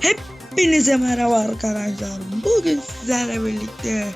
Hepinize merhaba arkadaşlar. Bugün sizlerle birlikte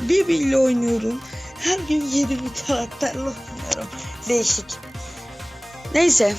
Bibi ile oynuyorum. Her gün yeni bir karakterle oynuyorum. Değişik. Neyse.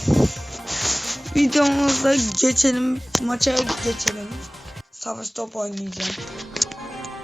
Videomuzda geçelim. Maça geçelim. Savaş topu oynayacağım.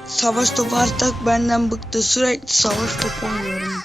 Savaş topu artık benden bıktı. Sürekli savaş topu oynuyorum.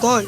Gol.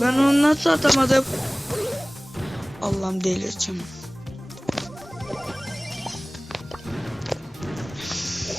Ben onu nasıl atamadım? Allah'ım delireceğim.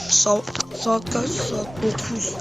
Sa saat kaç? Saat 9.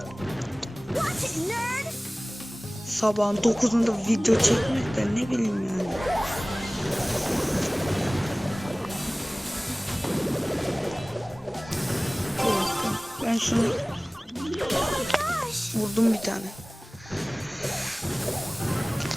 Watch it, nerd. Sabahın 9'unda video çekmek de ne bileyim yani. Ben şunu vurdum bir tane.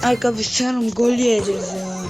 Arkadaşlarım gol yiyeceğiz ya.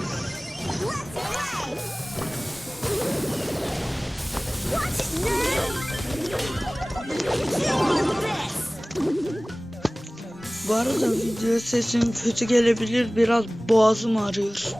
Bu arada video sesim kötü gelebilir. Biraz boğazım ağrıyor.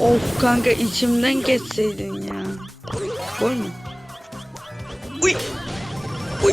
Of kanka içimden geçseydin ya. Gol mü? Uy. Uy.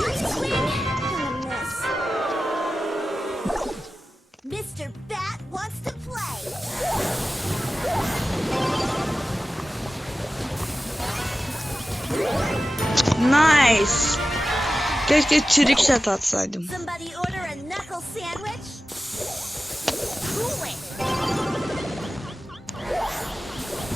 Nice. Keşke trick shot atsaydım.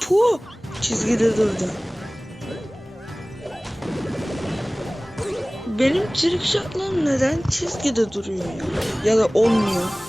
Puh. Çizgide durdu. Benim trick shotlarım neden çizgide duruyor ya? Ya da olmuyor.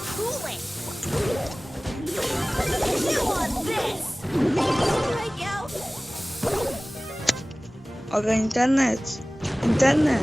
Aga internet. İnternet.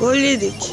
Gol yedik.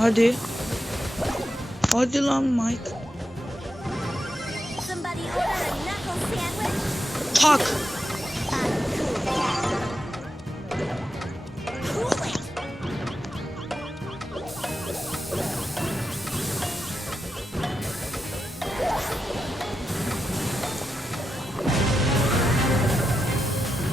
Hadi. Hadi lan Mike. Tak.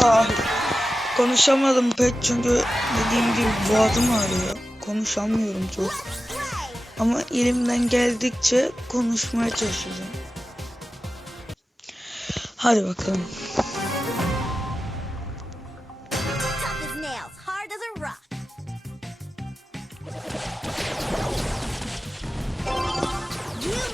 Gol. Konuşamadım pek çünkü dediğim gibi boğazım ağrıyor. Konuşamıyorum çok. Ama elimden geldikçe konuşmaya çalışacağım. Hadi bakalım.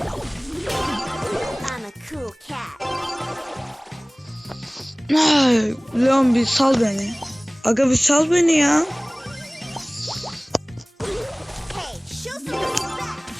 I'm a cool cat. Ay, Leon bir sal beni. Aga bir sal beni ya.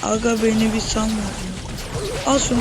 Aga beni bir salma. Al şunu.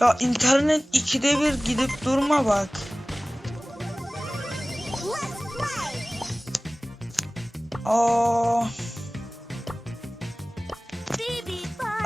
Ya internet ikide bir gidip durma bak. Aa,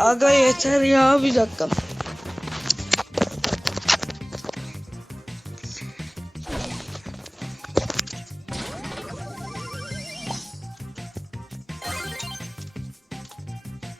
aga yeter ya bir dakika.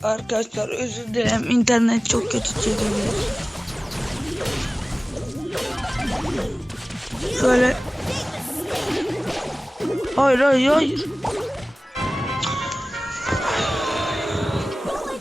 Arkadaşlar özür dilerim internet çok kötü çekiyor. Şöyle Hayır hayır hayır.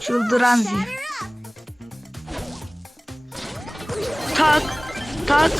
Çıldıran zil. Tak tak.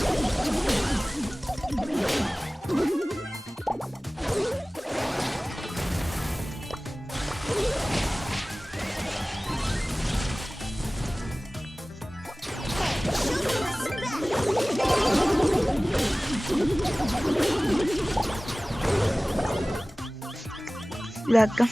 Bir dakika.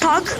Tak.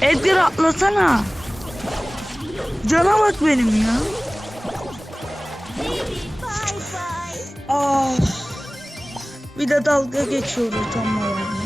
Edgar atlasana. Cana bak benim ya. Ah. Bir de dalga geçiyoruz tam olarak.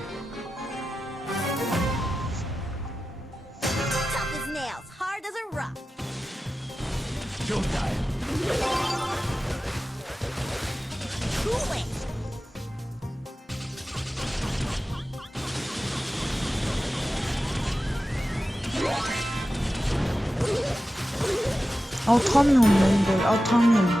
Atamıyorum ben gol. Atamıyorum. Oh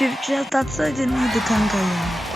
Bir çift atsaydın iyiydi kanka ya.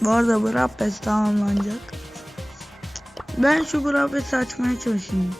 Bu arada bu Rappes tamamlanacak. Ben şu bu Rappes'i açmaya çalışayım.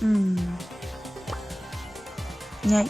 Hmm. Ne?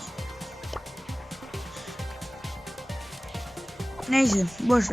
Neyse boş.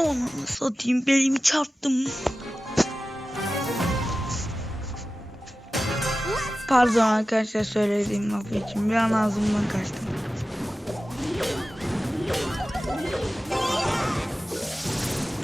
Onu satayım belimi çarptım. Pardon arkadaşlar söylediğim laf için bir an ağzımdan kaçtı.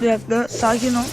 Bir dakika sakin ol.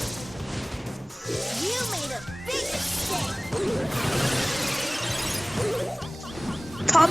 Tak.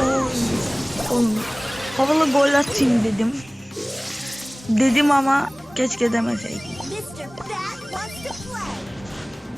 Oy. Oğlum havalı gol atayım dedim. Dedim ama keşke demeseydim.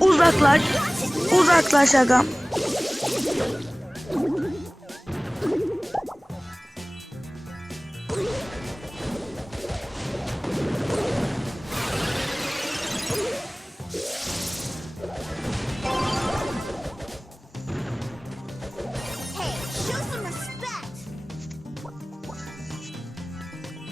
Uzaklaş. Uzaklaş agam.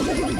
Bye.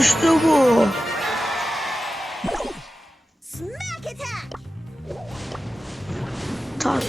İşte bu. Tak.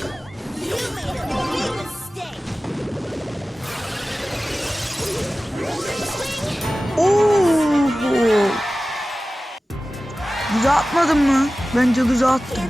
Oo. Güzel atmadın mı? Bence güzel attın.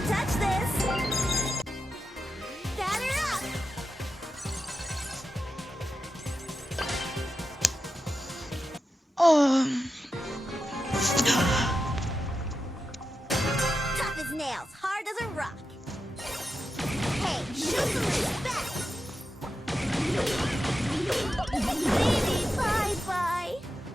Can't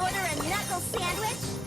Order a knuckle sandwich?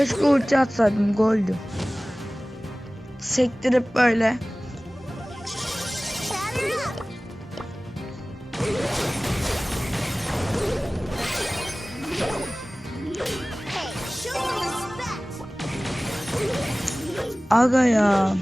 Keşke ulti atsaydım goldü. Sektirip böyle. Aga ya.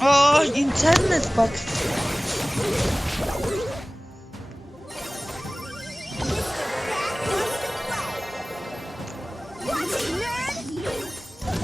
Aa internet bak.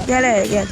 Gel hele gel.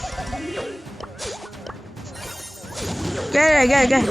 Gel hele gel gel.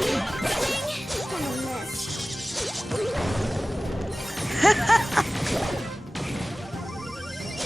Gonna miss.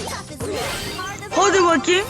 Tough as nails, hard as a Hadi bakayım.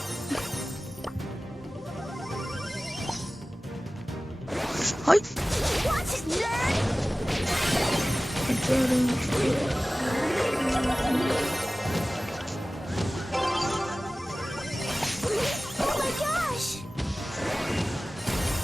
Hay.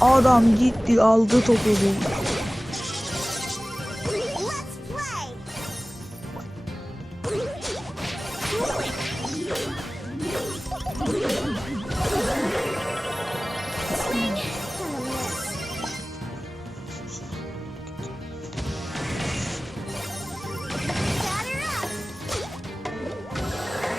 Adam gitti aldı topu.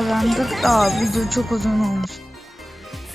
Kazandık da video çok uzun olmuş.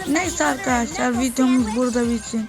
Neyse arkadaşlar videomuz burada bitsin.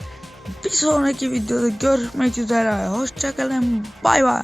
Bir sonraki videoda görüşmek üzere. Hoşçakalın. Bay bay.